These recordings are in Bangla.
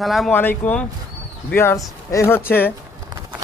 সালামু আলাইকুম বিয়ার্স এই হচ্ছে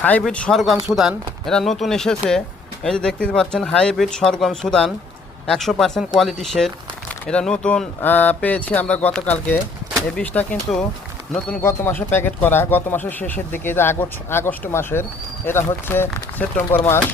হাইব্রিড সরগম সুদান। এটা নতুন এসেছে। এই যে দেখতে পাচ্ছেন, হাইব্রিড সরগম সুদান। একশো পার্সেন্ট কোয়ালিটি শেড। এটা নতুন পেয়েছি আমরা গতকালকে। এই বীজটা কিন্তু নতুন গত মাসে প্যাকেট করা। গত মাসের শেষের দিকে এটা আগস্ট আগস্ট মাসের, এটা হচ্ছে সেপ্টেম্বর মাস।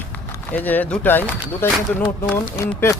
এই যে দুটাই দুটাই কিন্তু নতুন ইনপেক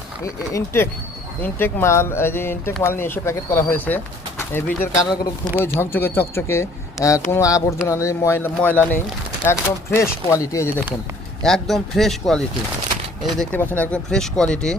ইনটেক ইনটেক মাল, এই যে ইনটেক মাল নিয়ে এসে প্যাকেট করা হয়েছে। এই বীজের কালারগুলো খুবই ঝকঝকে, চকচকে কোনো আবর্জনা নেই, ময়লা ময়লা নেই। একদম ফ্রেশ কোয়ালিটি এই যে দেখুন, একদম ফ্রেশ কোয়ালিটি এই যে দেখতে পাচ্ছেন, একদম ফ্রেশ কোয়ালিটি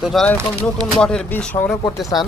তো যারা এরকম নতুন লটের বীজ সংগ্রহ করতে চান,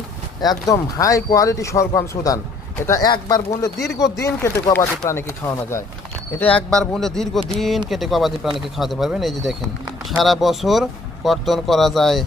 একদম হাই কোয়ালিটি সরগম সুদান। এটা একবার বুনলে দীর্ঘদিন কেটে গবাদি প্রাণীকে খাওয়ানো যায়। এটা একবার বুনলে দীর্ঘদিন কেটে গবাদি প্রাণীকে খাওয়াতে পারবেন। এই যে দেখেন, সারা বছর কর্তন করা যায়।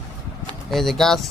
এই যে গাছ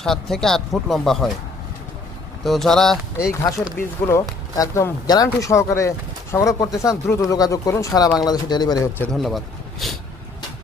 সাত থেকে আট ফুট লম্বা হয়। তো যারা এই ঘাসের বীজগুলো একদম গ্যারান্টি সহকারে সংগ্রহ করতে চান, দ্রুত যোগাযোগ করুন। সারা বাংলাদেশে ডেলিভারি হচ্ছে। ধন্যবাদ।